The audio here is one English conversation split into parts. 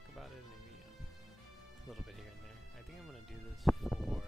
talk about it, maybe know, a little bit here and there. I think I'm going to do this for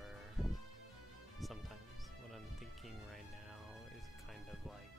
sometimes. What I'm thinking right now is kind of like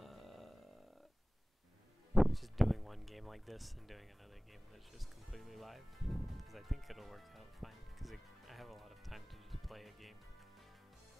uh, just doing one game like this and doing another game that's just completely live. Because I think it'll work out fine. Because I have a lot of time to just play a game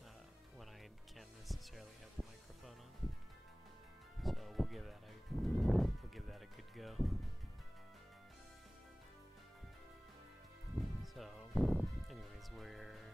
uh, when I can't necessarily have the microphone on. So we'll give that a we'll give that a good go. So, anyways, we're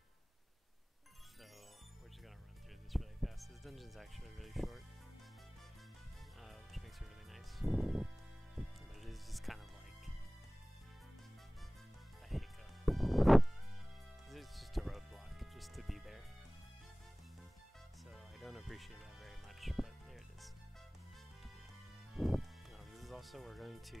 to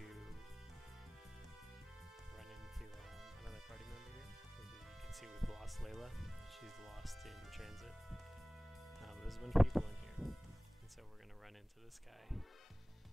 run into uh, another party member here. You can see, we've lost Leila. She's lost in transit. Um, there's a bunch of people in here, and so we're gonna run into this guy.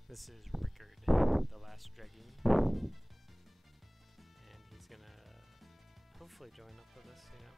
This is Ricard, the last Dragoon, and he's gonna hopefully join up with us. You know,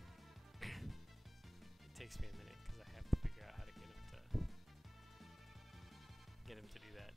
it takes me a minute because I have to figure out how to get him to get him to do that.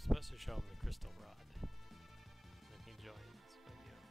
Supposed to show him the crystal rod. And he joins, but you know,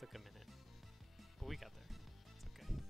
took a minute. But we got there. It's okay. Yeah,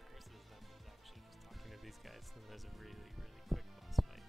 the this dungeon is actually just talking to these guys, and there's a really, really quick boss fight.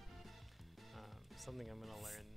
Um, something I'm gonna learn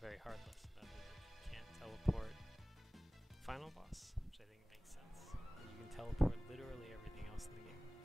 very hard lesson of is that you can't teleport final boss, which I think makes sense. You can teleport literally everything else in the game.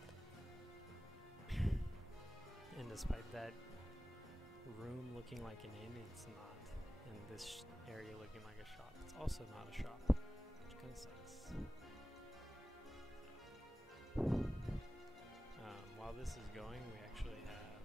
Despite that room looking like an inn, it's not. And this area looking like a shop, it's also not a shop, which kind of sucks. Um, while this is going, we actually have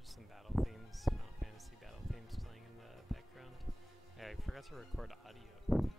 some battle themes, Final Fantasy battle themes playing in the background. I forgot to record audio,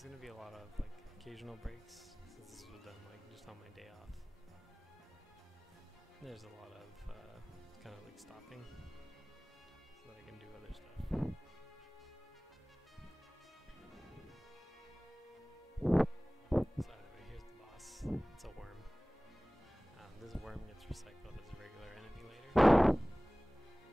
there's gonna be a lot of like occasional breaks since this was done like just on my day off. There's a lot of uh, kind of like stopping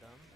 dumb.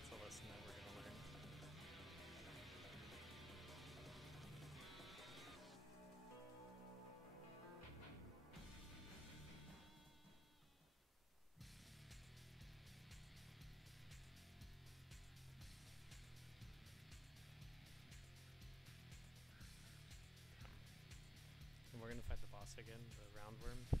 again, the roundworm.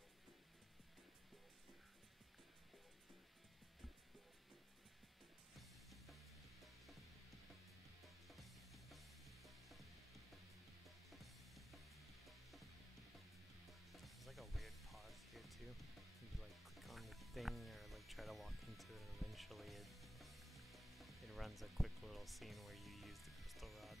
runs a quick little scene where you use the crystal rod.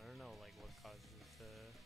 I don't know, like, what causes it to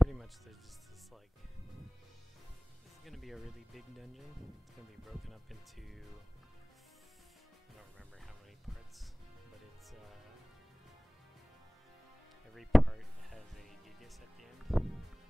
pretty much there's just this like this is gonna be a really big dungeon. It's gonna be broken up into I don't remember how many parts, but it's uh, every part has a Gigas at the end,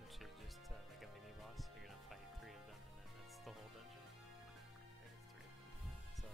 which is just uh, like a mini boss. You're gonna fight three of them, and then that's the whole dungeon. I three of them. So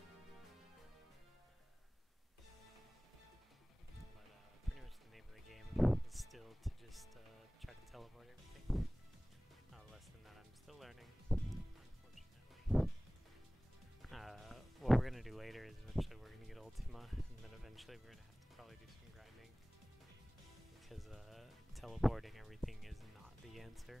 because uh, teleporting everything is not the answer.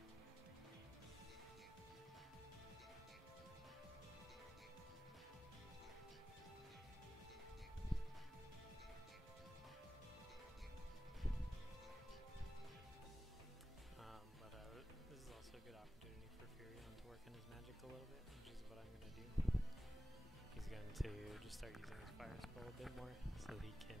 Just start using his fire spell a bit more so he can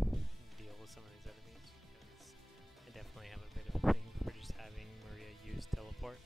uh, deal with some of these enemies. Because I definitely have a bit of a thing for just having Maria use teleport.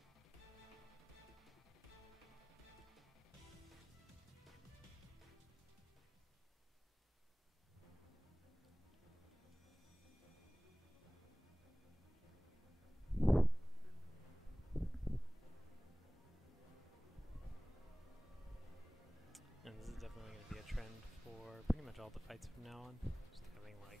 Much all the fights from now on. Just having like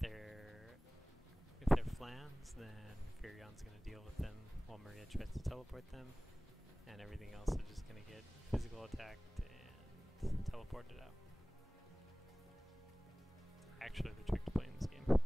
their if they're flans, then Firion's to deal with them while Maria tries to teleport them, and everything else is just to get physical attacked and teleported out. Actually, the trick to play in this game.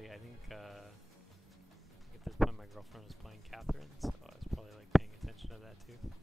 Probably, I think, uh, at this point my girlfriend was playing Catherine, so I was probably like paying attention to that too.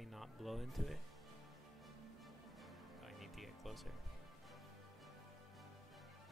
Me not blow into it. I need to get closer.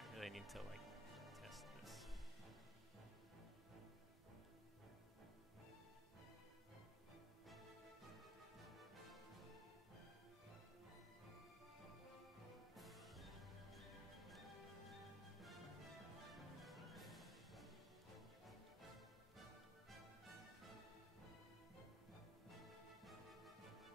I really need to like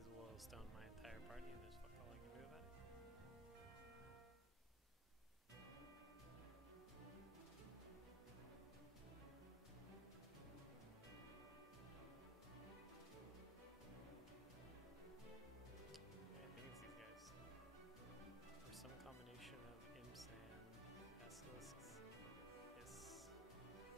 guys will stone my entire party, and there's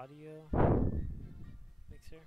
audio mixer.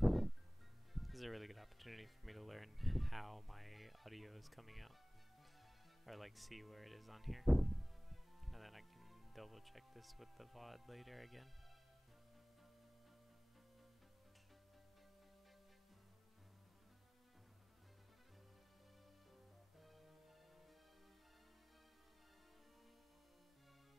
This is a really good opportunity for me to learn how my audio is coming out, or like see where it is on here, and then I can double check this with the VOD later again.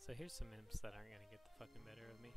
So here's some imps that aren't gonna get the fucking better of me.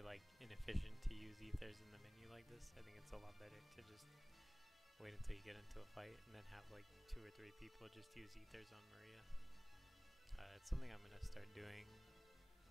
Really like inefficient to use ethers in the menu like this. I think it's a lot better to just wait until you get into a fight and then have like two or three people just use ethers on Maria. Uh, it's something I'm gonna start doing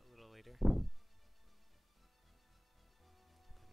a little later, but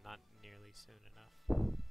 not nearly soon enough.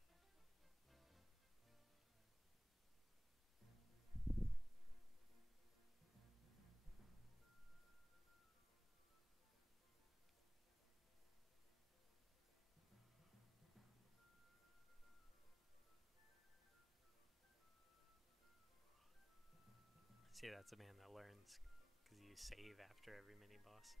See, that's a man that learns because you save after every mini boss.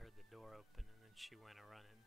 Heard the door open and then she went a running.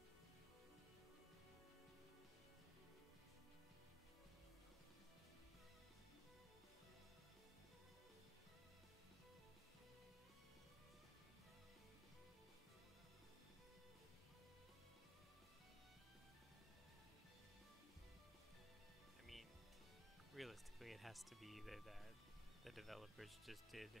It has to be either that the developers just did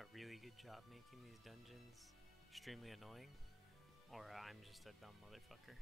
a really good job making these dungeons extremely annoying, or I'm just a dumb motherfucker.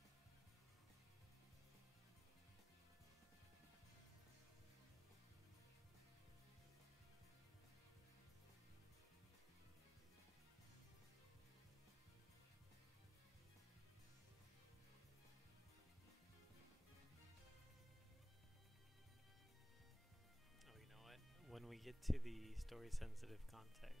Get to the story sensitive content,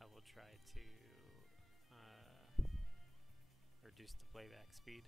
I will try to uh, reduce the playback speed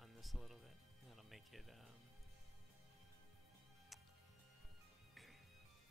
on this a little bit. That'll make it. Um,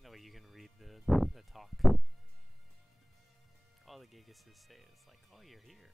that way you can read the, the talk. All the Gigases say is like, oh, you're here.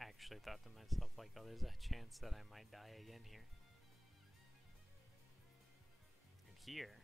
Actually thought to myself like, oh, there's a chance that I might die again here. And here,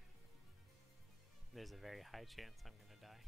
there's a very high chance I'm gonna die.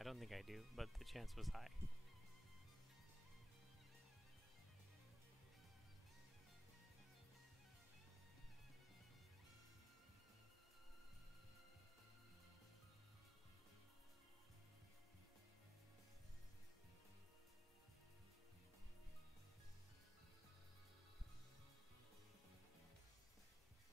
I don't think I do, but the chance was high.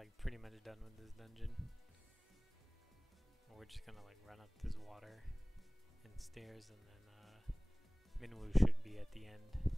Like pretty much done with this dungeon. We're just gonna like run up this water and stairs, and then uh, Minwu should be at the end.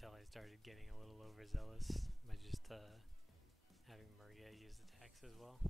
Tell I started getting a little overzealous by just uh, having Maria use attacks as well.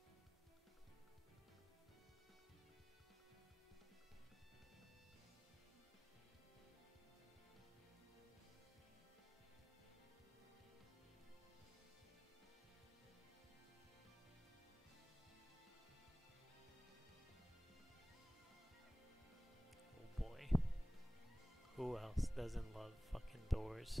Doesn't love fucking doors?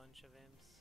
Bunch of imps.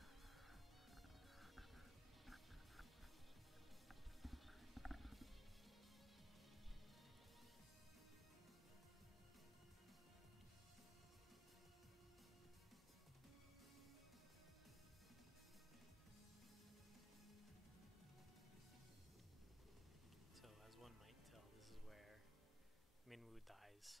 dies.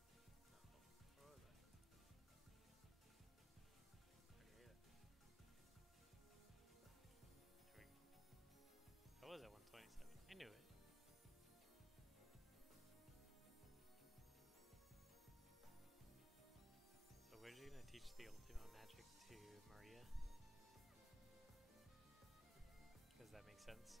that make sense?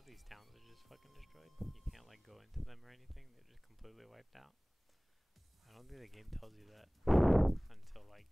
lot of these towns are just fucking destroyed. You can't like go into them or anything. They're just completely wiped out. I don't think the game tells you that until like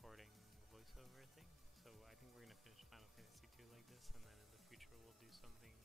recording voiceover thing, so I think we're going to finish Final Fantasy II like this, and then in the future we'll do something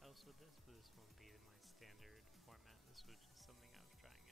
else with this, but this won't be my standard format, this was just something I was trying out.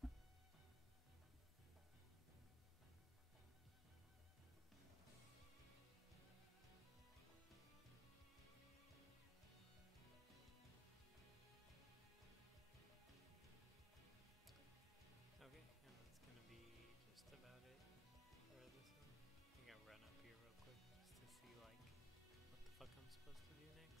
fuck I'm supposed to do next?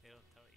They don't tell you.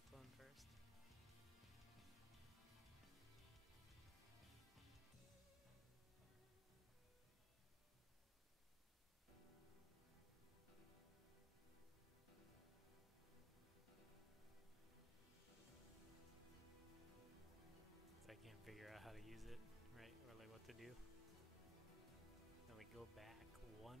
go back one